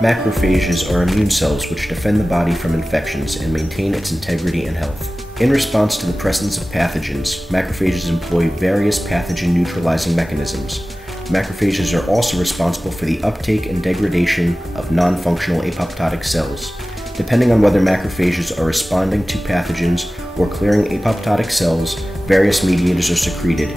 Macrophages are immune cells which defend the body from infections and maintain its integrity and health. In response to the presence of pathogens, macrophages employ various pathogen neutralizing mechanisms. Macrophages are also responsible for the uptake and degradation of non functional apoptotic cells. Depending on whether macrophages are responding to pathogens or clearing apoptotic cells, various mediators are secreted,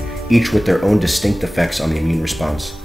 each with their own distinct effects on the immune response.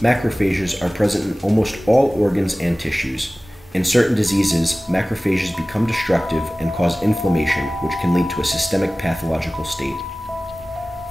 Macrophages are present in almost all organs and tissues. In certain diseases, macrophages become destructive and cause inflammation, which can lead to a systemic pathological state.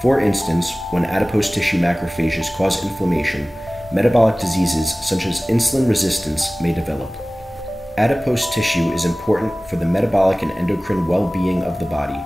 For instance, when adipose tissue macrophages cause inflammation, metabolic diseases such as insulin resistance may develop. Adipose tissue is important for the metabolic and endocrine well being of the body.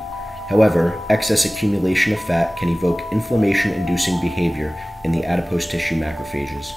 However, excess accumulation of fat can evoke inflammation inducing behavior in the adipose tissue macrophages.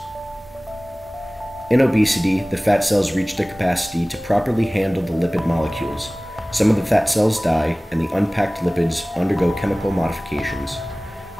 In obesity, the fat cells reach their capacity to properly handle the lipid molecules. Some of the fat cells die, and the unpacked lipids undergo chemical modifications.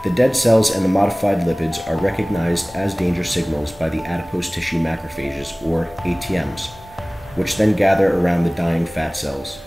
The dead cells and the modified lipids are recognized as danger signals by the adipose tissue macrophages, or ATMs, which then gather around the dying fat cells.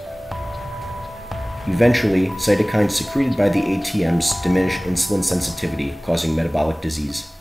Eventually, cytokines secreted by the ATMs diminish insulin sensitivity, causing metabolic disease.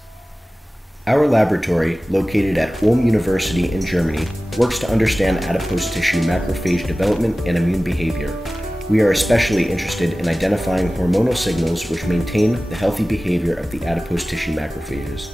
Our laboratory, located at Ulm University in Germany, works to understand adipose tissue macrophage development and immune behavior. We are especially interested in identifying hormonal signals which maintain the healthy behavior of the adipose tissue macrophages.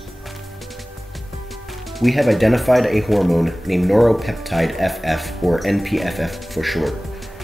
We have identified a hormone named neuropeptide FF, or NPFF for short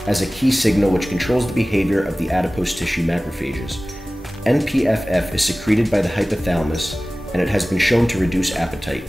as a key signal which controls the behavior of the adipose tissue macrophages. NPFF is secreted by the hypothalamus and it has been shown to reduce appetite.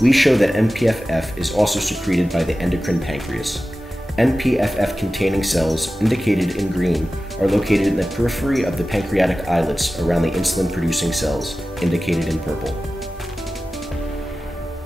We show that NPFF is also secreted by the endocrine pancreas. NPFF containing cells, indicated in green, are located in the periphery of the pancreatic islets around the insulin producing cells, indicated in purple.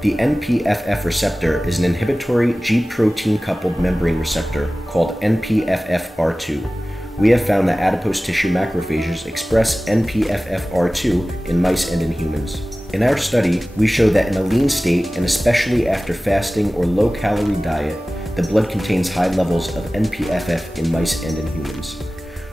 The NPFF receptor is an inhibitory G protein coupled membrane receptor called NPFFR2. We have found that adipose tissue macrophages express NPFFR2 in mice and in humans. In our study, we show that in a lean state, and especially after fasting or low calorie diet, the blood contains high levels of NPFF in mice and in humans.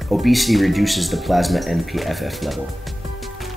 Obesity reduces the plasma NPFF level.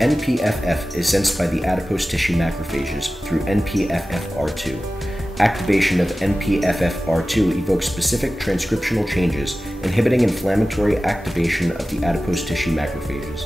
NPFF is sensed by the adipose tissue macrophages through NPFFR2. Activation of NPFFR2 evokes specific transcriptional changes, inhibiting inflammatory activation of the adipose tissue macrophages.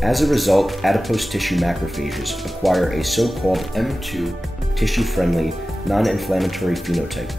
As a result, adipose tissue macrophages acquire a so called M2 tissue friendly, non inflammatory phenotype.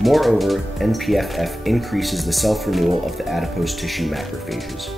Moreover, NPFF increases the self renewal of the adipose tissue macrophages.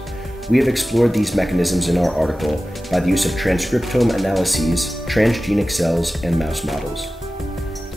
We have explored these mechanisms in our article by the use of transcriptome analyses, transgenic cells, and mouse models.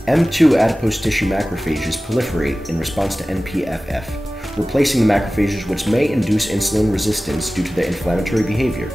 M2 adipose tissue macrophages proliferate in response to NPFF, replacing the macrophages which may induce insulin resistance due to their inflammatory behavior.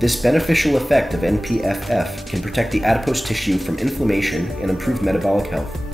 This beneficial effect of NPFF can protect the adipose tissue from inflammation and improve metabolic health.